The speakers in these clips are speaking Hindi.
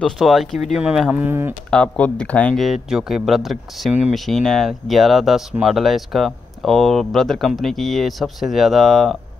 दोस्तों, आज की वीडियो में हम आपको दिखाएँगे जो कि ब्रदर स्विंग मशीन है, ग्यारह दस मॉडल है इसका। और ब्रदर कंपनी की ये सबसे ज़्यादा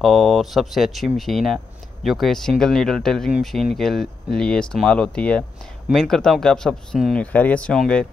और सबसे अच्छी मशीन है, जो कि सिंगल नीडल टेलरिंग मशीन के लिए इस्तेमाल होती है। उम्मीद करता हूँ कि आप सब खैरियत से होंगे।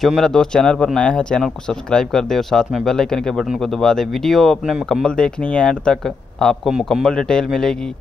जो मेरा दोस्त चैनल पर नया है, चैनल को सब्सक्राइब कर दे और साथ में बेल आइकन के बटन को दबा दे। वीडियो अपने मुकम्मल देखनी है, एंड तक आपको मुकम्मल डिटेल मिलेगी।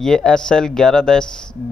ये एस एल ग्यारह दस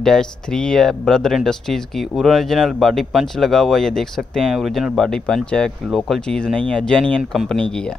डैश थ्री है ब्रदर इंडस्ट्रीज़ की ओरिजिनल बॉडी पंच लगा हुआ ये देख सकते हैं ओरिजिनल बॉडी पंच है लोकल चीज़ नहीं है जेनियन कंपनी की है।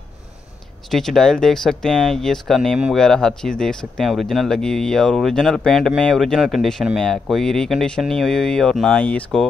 स्टिच डायल देख सकते हैं, ये इसका नेम वगैरह हर चीज़ देख सकते हैं ओरिजिनल लगी हुई है, और ओरिजिनल पेंट में ओरिजिनल कंडीशन में है। कोई रिकंडीशन नहीं हुई हुई, और ना ही इसको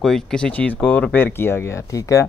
कोई किसी चीज़ को रिपेयर किया गया, ठीक है?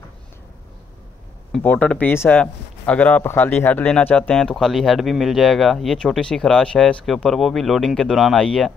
इम्पोर्टेड पीस है। अगर आप खाली हेड लेना चाहते हैं तो खाली हेड भी मिल जाएगा। ये छोटी सी खराश है, इसके ऊपर वो भी लोडिंग के दौरान आई है।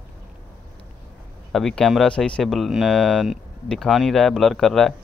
अभी कैमरा सही से दिखा नहीं रहा है ब्लर कर रहा है।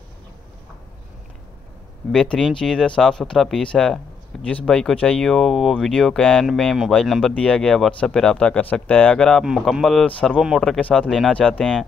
बेहतरीन चीज़ है, साफ़ सुथरा पीस है। जिस भाई को चाहिए हो, वो वीडियो कैन में मोबाइल नंबर दिया गया व्हाट्सएप पे रबता कर सकता है। अगर आप मुकम्मल सर्वो मोटर के साथ लेना चाहते हैं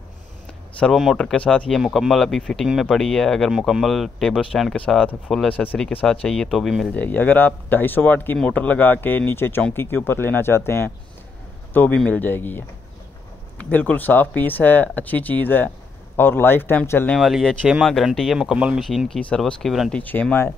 सर्वो मोटर के साथ ये मुकम्मल अभी फिटिंग में पड़ी है। अगर मुकम्मल टेबल स्टैंड के साथ, फुल एसेसरी के साथ चाहिए तो भी मिल जाएगी। अगर आप 250 वाट की मोटर लगा के नीचे चौंकी के ऊपर लेना चाहते हैं तो भी मिल जाएगी ये। बिल्कुल साफ़ पीस है, अच्छी चीज़ है और लाइफ टाइम चलने वाली है। छः माह गारंटी है मुकम्मल मशीन की, सर्विस की वारंटी छः माह है।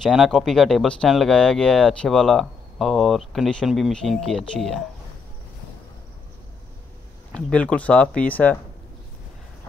चाइना कॉपी का टेबल स्टैंड लगाया गया है अच्छे वाला और कंडीशन भी मशीन की अच्छी है। बिल्कुल साफ़ पीस है।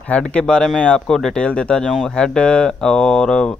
हेड के बारे में आपको डिटेल देता जाऊँ हेड और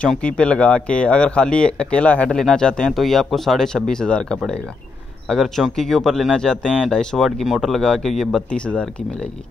चौंकी पे लगा के अगर खाली अकेला हेड लेना चाहते हैं तो ये आपको साढ़े छब्बीस हज़ार का पड़ेगा। अगर चौंकी के ऊपर लेना चाहते हैं, ढाई सौ वाट की मोटर लगा के, ये बत्तीस हज़ार की मिलेगी।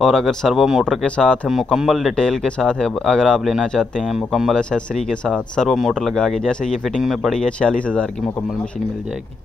और अगर सर्वो मोटर के साथ, मुकम्मल डिटेल के साथ अगर आप लेना चाहते हैं, मुकम्मल एसेसरी के साथ सर्वो मोटर लगा के, जैसे ये फिटिंग में पड़ी है, छियालीस हज़ार की मुकम्मल मशीन मिल जाएगी।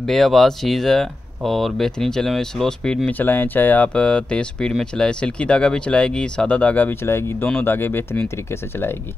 बेआवाज़ चीज़ है और बेहतरीन चले में स्लो स्पीड में चलाएँ, चाहे आप तेज़ स्पीड में चलाएँ, सिल्की धागा भी चलाएगी, सादा धागा भी चलाएगी, दोनों धागे बेहतरीन तरीके से चलाएगी।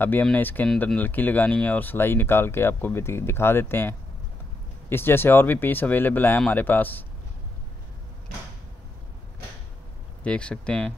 अभी हमने इसके अंदर नलकी लगानी है और सिलाई निकाल के आपको दिखा देते हैं। इस जैसे और भी पीस अवेलेबल हैं हमारे पास। देख सकते हैं।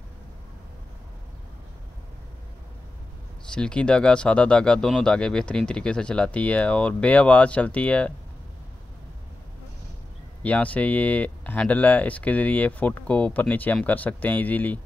सिल्की धागा, सादा धागा, दोनों धागे बेहतरीन तरीके से चलाती है और बे आवाज़ चलती है। यहाँ से ये हैंडल है, इसके ज़रिए फुट को ऊपर नीचे हम कर सकते हैं इजीली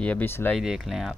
ये अभी सिलाई देख लें आप।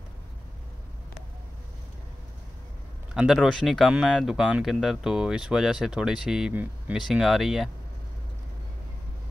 अंदर रोशनी कम है दुकान के अंदर तो इस वजह से थोड़ी सी मिसिंग आ रही है।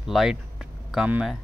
लाइट कम है।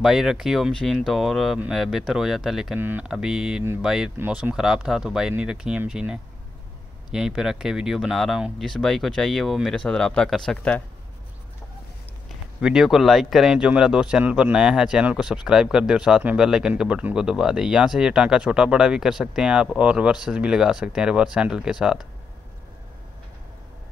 बाहर रखी हो मशीन तो और बेहतर हो जाता है, लेकिन अभी बाहर मौसम ख़राब था तो बाहर नहीं रखी हैं मशीनें। यहीं पे रख के वीडियो बना रहा हूँ। जिस भाई को चाहिए, वो मेरे साथ रबता कर सकता है। वीडियो को लाइक करें। जो मेरा दोस्त चैनल पर नया है, चैनल को सब्सक्राइब कर दे और साथ में बेल आइकन के बटन को दबा दे। यहाँ से ये टांका छोटा बड़ा भी कर सकते हैं आप और रिवर्सेस भी लगा सकते हैं रिवर्स हैंडल के साथ।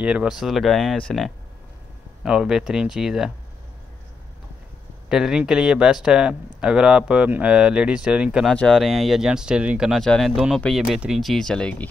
ये रिवर्सेस लगाए हैं इसने और बेहतरीन चीज़ है। टेलरिंग के लिए बेस्ट है। अगर आप लेडीज़ टेलरिंग करना चाह रहे हैं या जेंट्स टेलरिंग करना चाह रहे हैं, दोनों पे ये बेहतरीन चीज़ चलेगी।